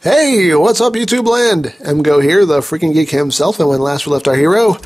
Hey, what's up, YouTube land? EmGo here, the freaking geek himself, and when last we left our hero,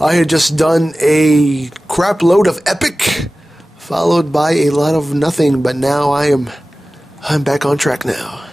I had just done a crap load of epic, followed by a lot of nothing, but now I am, I'm back on track now.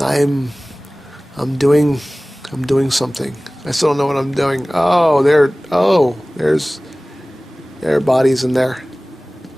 I'm, I'm doing, I'm doing something. I still don't know what I'm doing. Oh, there, oh, there's, there are bodies in there.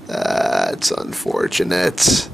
That's unfortunate.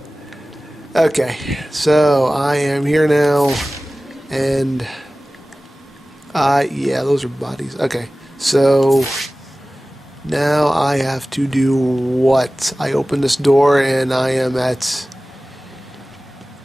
Okay, so I am here now, and I yeah, those are bodies. Okay, so now I have to do what? I open this door and I am at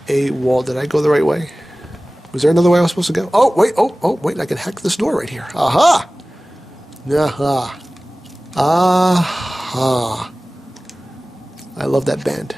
a wall. Did I go the right way? Was there another way I was supposed to go? Oh wait, oh oh wait, I can hack this door right here. Aha! Aha! a-ha! I love that band.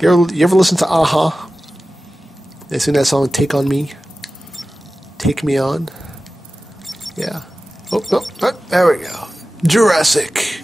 You ever, you ever listen to a-ha? They sing that song "Take on Me." Take me on. Yeah. Oh, oh, oh, there we go. Jurassic.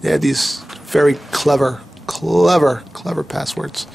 They had these very clever, clever, clever passwords.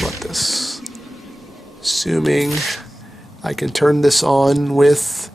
What this? Assuming I can turn this on with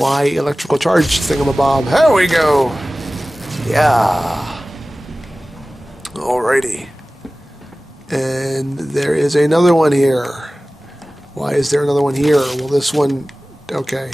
my electrical charge thingamabob. There we go. Yeah. Alrighty. And there is another one here. Why is there another one here? Well, this one. Okay.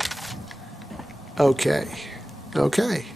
Okay. Okay.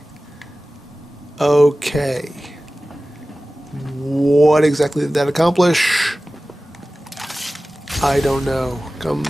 Okay. What exactly did that accomplish? I don't know. Come.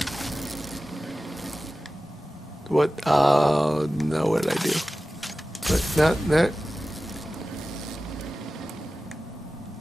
What? Uh, no, what did I do? But not that.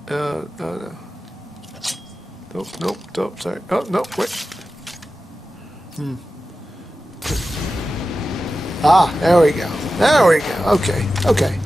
Uh, no, no. Nope, nope, nope, sorry. Oh, no, wait. Hmm. Ah, there we go. There we go. Okay, okay.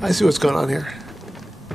I see what's going on here.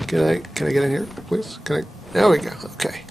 Can I, can I get in here, please? Can I? There we go. Okay.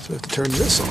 So I have to turn this on.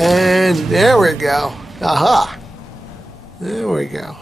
And there we go. Aha. There we go.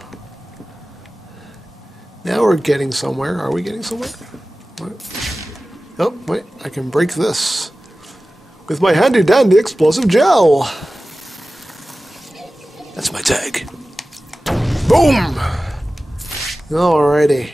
Now we're getting somewhere. Are we getting somewhere? What? Oh, wait, I can break this with my handy dandy explosive gel. That's my tag. Boom! Alrighty.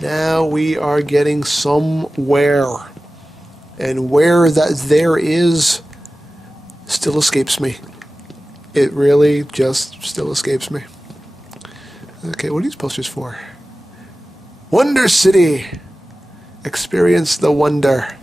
Now we are getting somewhere. And where that there is still escapes me. It really just still escapes me. Okay, what are these posters for? Wonder City! Experience the wonder.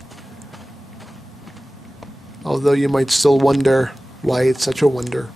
Although you might still wonder why it's such a wonder.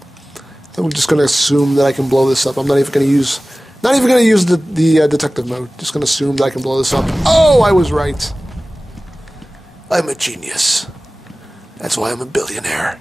I'm just going to assume that I can blow this up. I'm not even going to use, not even going to use the, the uh, detective mode. Just going to assume that I can blow this up. Oh, I was right. I'm a genius. That's why I'm a billionaire.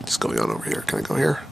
What's going on over here? Can I go here?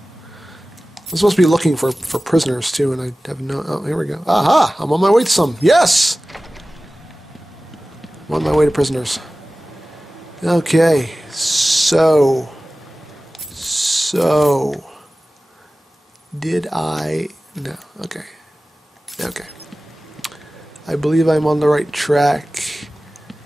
I'm supposed to be looking for, for prisoners too, and I have no. Oh, here we go. Aha! I'm on my way to some. Yes! I'm on my way to prisoners. Okay, so. So. Did I. No, okay. Okay. I believe I'm on the right track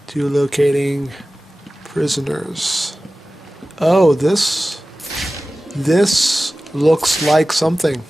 to locating prisoners. Oh, this. This looks like something.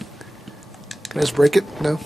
Can I just break it? No?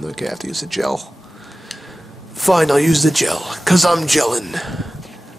Okay, I have to use the gel. Fine, I'll use the gel, because I'm gelling.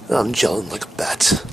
I'm gelling like a bat.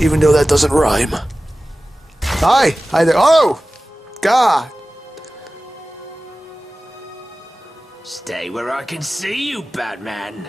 Even though that doesn't rhyme. Hi! Hi there. Oh! God! Stay where I can see you, Batman.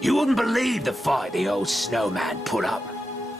You wouldn't believe the fight the old snowman put up.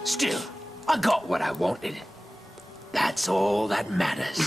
Still, I got what I wanted. That's all that matters.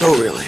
Oh, really?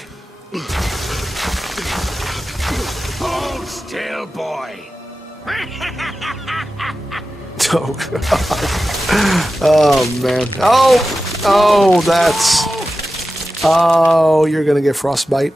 Hold still, boy. Oh, God. Oh, man. Oh! Oh, that's... Oh, you're gonna get frostbite.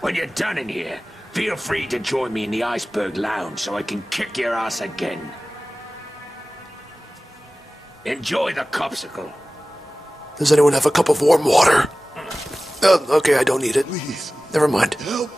When you're done in here, feel free to join me in the Iceberg Lounge so I can kick your ass again. Enjoy the copsicle. Does anyone have a cup of warm water? Uh, okay, I don't need it. Please, Never mind. help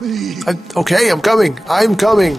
me. I'm, okay, I'm coming. I'm coming.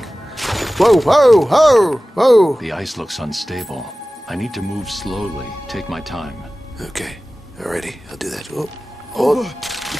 Whoa, whoa, whoa, whoa. The ice looks unstable. I need to move slowly. Take my time. Okay, alrighty, I'll do that. Oh, Over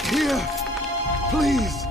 here, please.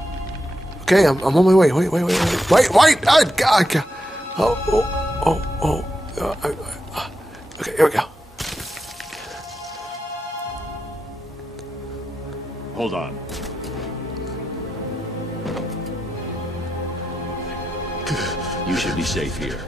okay, I'm, I'm on my way. Wait, wait, wait, wait, wait, wait! God, God. Oh, oh, oh, oh. Uh, I, I, uh, okay, here we go. Hold on. You should be safe here.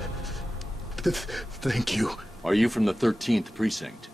Th- Thank you. Are you from the 13th precinct?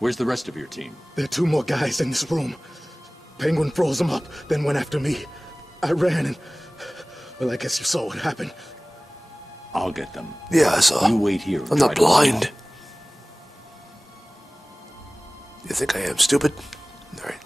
Where's the rest of your team? There are two more guys in this room. Penguin froze them up, then went after me. I ran and. Well, I guess you saw what happened. I'll get them. Yeah, I saw. You wait here. I'm not blind. You think I am stupid? Alright.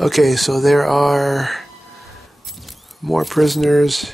Okay, so there are more prisoners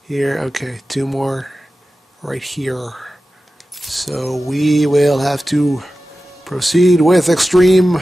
here. Okay, two more right here. So we will have to proceed with extreme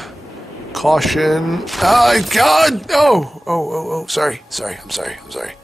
caution. Oh, God! Oh, oh, oh, oh, sorry, sorry, I'm sorry, I'm sorry.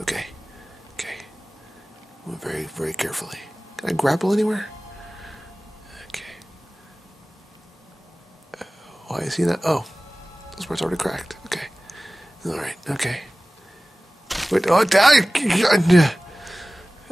Okay, okay. Very, very carefully. Can I grapple anywhere? Okay. Uh, why is he not? Oh, this part's already cracked. Okay. All right. Okay. Wait. Oh, die!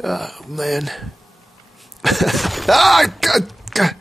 Oh man. ah! God, God.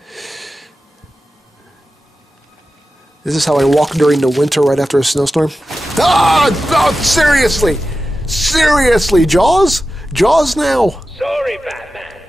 This is how I walk during the winter right after a snowstorm? Ah! Oh, seriously! Seriously, Jaws? Jaws now? Sorry, Batman.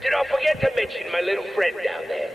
Did I forget to mention my little friend down there?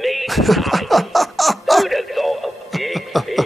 Me, Who'd have thought a big fish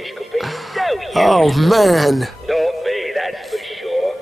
Oh man. Not me, that's for sure.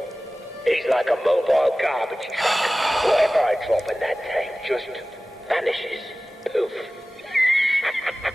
He's like a mobile garbage truck. Whatever I drop in that tank just vanishes. Poof.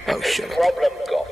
Oh shit. Problem gone.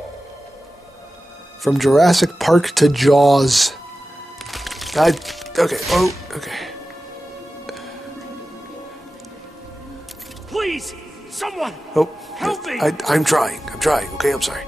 From Jurassic Park to Jaws. I okay. Oh, okay. Please, someone, Oh, help me! I, I'm trying. I'm trying. Okay, I'm sorry.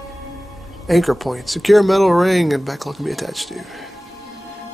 Anchor point. Secure metal ring and Batclaw can be attached to.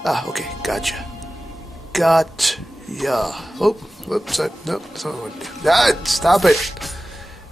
Ah, okay. Gotcha. Got ya. Oh, whoops. I, nope. That's what I. Ah, stop it.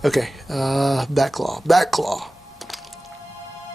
Okay. Uh, Batclaw. Batclaw.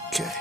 Okay.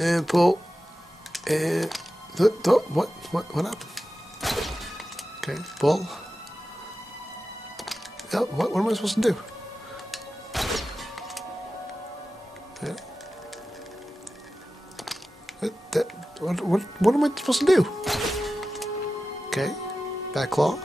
And pull. And. What? What? What happened? Okay. Pull. Oh, what, what am I supposed to do? Yeah. That, that, what, what, what am I supposed to do? Okay. Batclaw.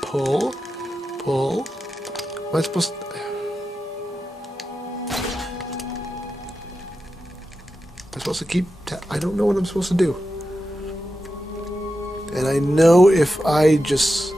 Pull. Pull. Am I supposed to... Am I supposed to keep... I don't know what I'm supposed to do. And I know if I just...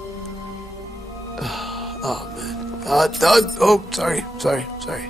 Oh man. Uh, uh, oh, sorry, sorry, sorry.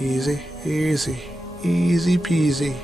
Easy, easy, easy peasy.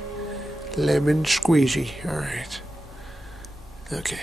Lemon squeezy. Alright. Okay.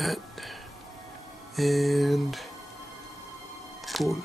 Alright. And. Pull.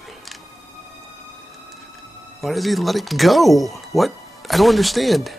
Why does he let it go? What? I don't understand.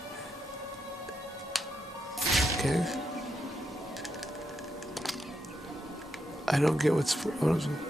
Okay. I don't get what's what?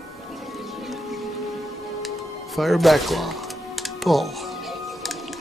Fire Batclaw. Pull.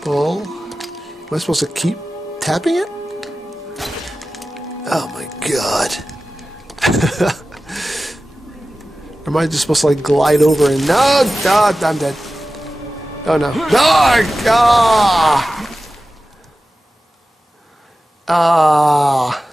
Pull. Am I supposed to keep tapping it? Oh my god. Am I just supposed to like glide over and no, no, I'm dead. Oh no. No! Ah! Ah!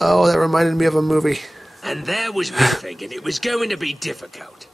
Oh, that reminded me of a movie. And there was me thinking it was going to be difficult.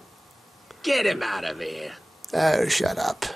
Get him out of here. Oh, shut up.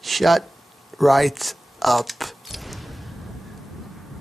Shut right up.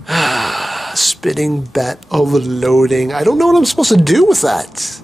Spinning bat overloading. I don't know what I'm supposed to do with that.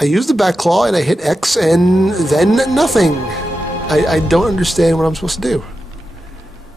I use the Batclaw and I hit X and then nothing. I, I don't understand what I'm supposed to do.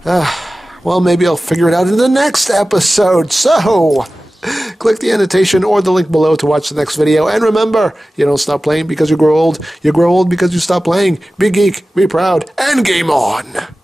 Ah, well, maybe I'll figure it out in the next episode. So, Click the annotation or the link below to watch the next video. And remember, you don't stop playing because you grow old. You grow old because you stop playing. Be geek, be proud, and game on!